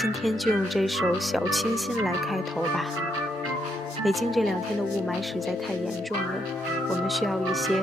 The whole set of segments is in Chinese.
今天就用这首《小清新》来开头吧。北京这两天的雾霾实在太严重了，我们需要一些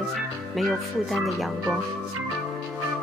没有负担的阳光。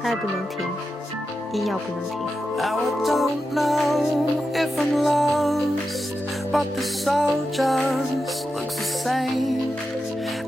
爱不能停，音要不能停。Now I don't know if I'm lost, but the soul just looks the same.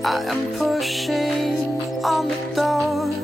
I am pushing on the door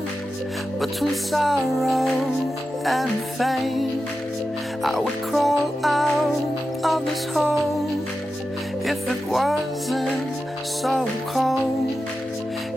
between sorrow and fame. I would crawl out of this hole if it wasn't so cold.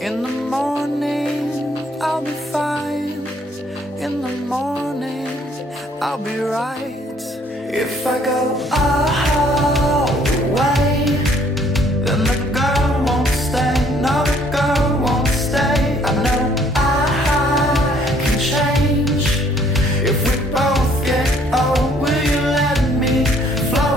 In the morning, I'll be fine. In the morning, I'll be right. If I go away,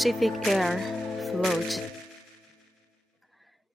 Pacific Air Float。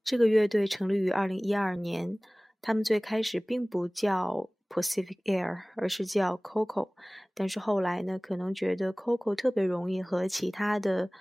这个乐队成立于二零一二年，他们最开始并不叫 Pacific Air，而是叫 Coco。但是后来呢，可能觉得 Coco 特别容易和其他的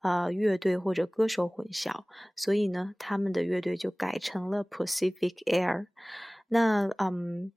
呃乐队或者歌手混淆，所以呢，他们的乐队就改成了 Pacific Air。那嗯，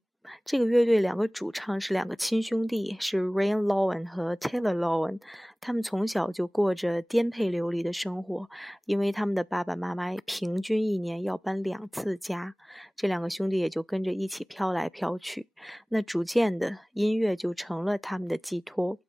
这个乐队两个主唱是两个亲兄弟，是 Rain Lowen 和 Taylor Lowen。他们从小就过着颠沛流离的生活，因为他们的爸爸妈妈平均一年要搬两次家，这两个兄弟也就跟着一起飘来飘去。那逐渐的，音乐就成了他们的寄托。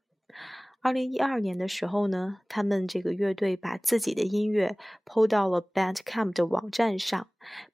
二零一二年的时候呢，他们这个乐队把自己的音乐抛到了 Bandcamp 的网站上。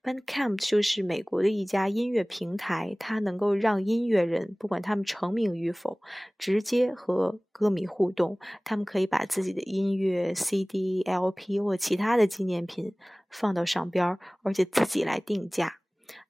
Bandcamp 就是美国的一家音乐平台，它能够让音乐人不管他们成名与否，直接和歌迷互动。他们可以把自己的音乐 CD、LP 或其他的纪念品放到上边儿，而且自己来定价。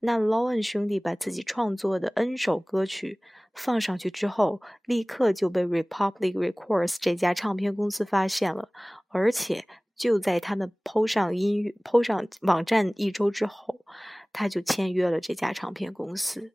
那 Lowen 兄弟把自己创作的 N 首歌曲放上去之后，立刻就被 Republic Records 这家唱片公司发现了，而且就在他们 PO 上音乐、PO 上网站一周之后，他就签约了这家唱片公司。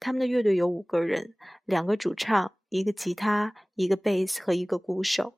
他们的乐队有五个人，两个主唱，一个吉他，一个贝斯和一个鼓手。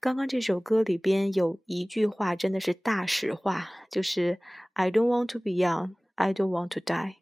刚刚这首歌里边有一句话真的是大实话，就是 "I don't want to be young, I don't want to die"。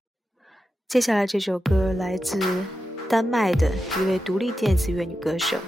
接下来这首歌来自丹麦的一位独立电子乐女歌手。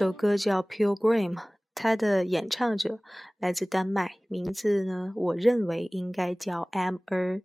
首歌叫《Pilgrim》，它的演唱者来自丹麦，名字呢，我认为应该叫 M R。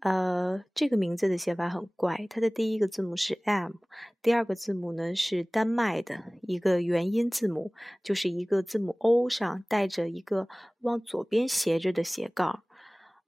呃，这个名字的写法很怪，它的第一个字母是 M，第二个字母呢是丹麦的一个元音字母，就是一个字母 O 上带着一个往左边斜着的斜杠。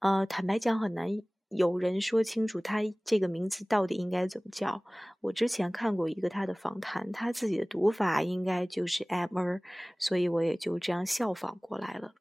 呃，坦白讲很难有人说清楚他这个名字到底应该怎么叫。我之前看过一个他的访谈，他自己的读法应该就是 M，所以我也就这样效仿过来了。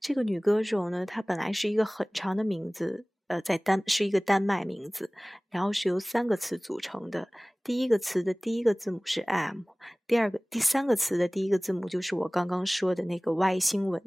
这个女歌手呢，她本来是一个很长的名字。呃，在丹是一个丹麦名字，然后是由三个词组成的。第一个词的第一个字母是 M，第二个、第三个词的第一个字母就是我刚刚说的那个 Y 星文。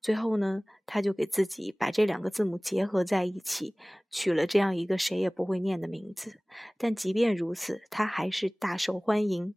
最后呢，他就给自己把这两个字母结合在一起，取了这样一个谁也不会念的名字。但即便如此，他还是大受欢迎。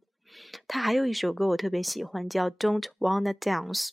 他还有一首歌我特别喜欢，叫《Don't Wanna Dance》。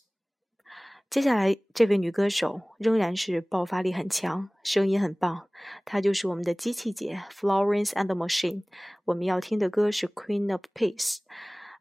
接下来，这位女歌手仍然是爆发力很强，声音很棒。她就是我们的机器姐 Florence and the Machine。我们要听的歌是《Queen of Peace》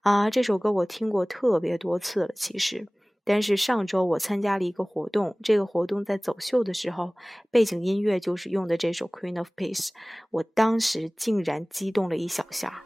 啊，这首歌我听过特别多次了，其实。但是上周我参加了一个活动，这个活动在走秀的时候，背景音乐就是用的这首《Queen of Peace》，我当时竟然激动了一小下，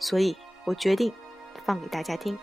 所以我决定放给大家听。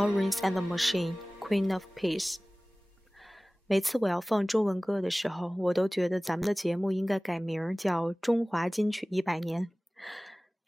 Florence and the Machine, Queen of Peace。每次我要放中文歌的时候，我都觉得咱们的节目应该改名叫《中华金曲一百年》。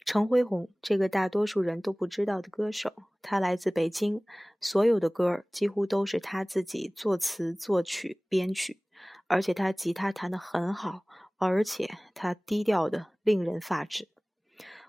陈辉宏，这个大多数人都不知道的歌手，他来自北京，所有的歌几乎都是他自己作词、作曲、编曲，而且他吉他弹得很好，而且他低调的令人发指。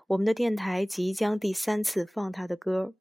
我们的电台即将第三次放他的歌。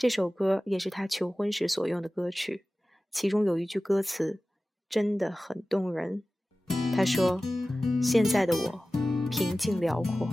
这首歌也是他求婚时所用的歌曲，其中有一句歌词真的很动人。他说：“现在的我平静辽阔。”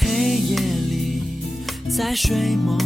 黑夜里，在睡梦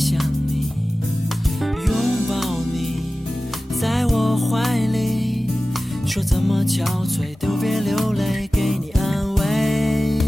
想你，拥抱你，在我怀里，说怎么憔悴都别流泪，给你安慰。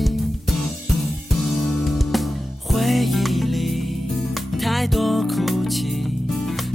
回忆里太多哭泣，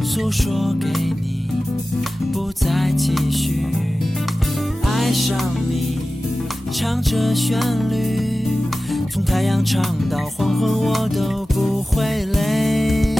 诉说给你，不再继续。爱上你，唱着旋律。从太阳唱到黄昏，我都不会累。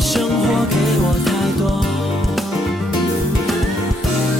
生活给我太多，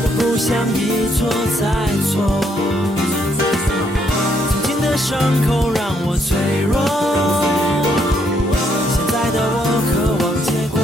我不想一错再错。曾经的伤口让我脆弱，现在的我渴望结果。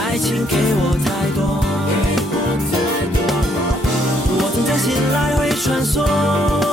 爱情给我太多。心来回穿梭，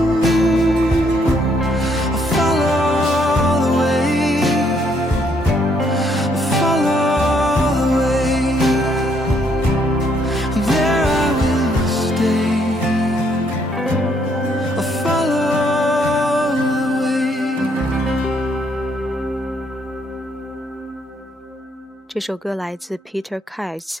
这首歌来自 Peter Kies，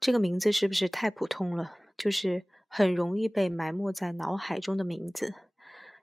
这个名字是不是太普通了？就是很容易被埋没在脑海中的名字。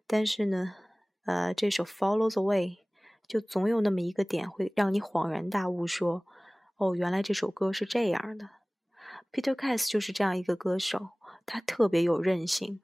但是呢，呃，这首 Follow the Way 就总有那么一个点会让你恍然大悟，说：“哦，原来这首歌是这样的。”Peter Kies 就是这样一个歌手，他特别有韧性。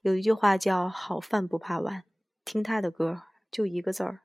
有一句话叫“好饭不怕晚”，听他的歌就一个字儿，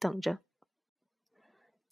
等着。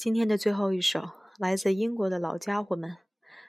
今天的最后一首来自英国的老家伙们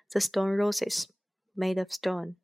，The Stone Roses，Made of Stone。